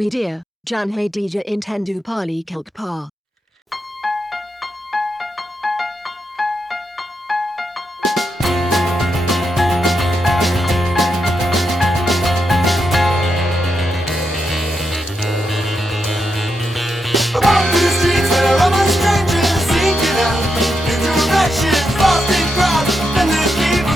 We dear, Jan Hey Dija Intendu Pali Kilk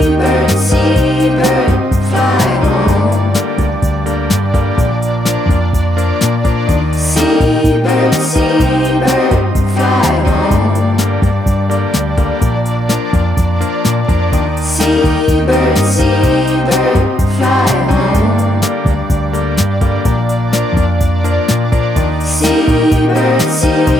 baby.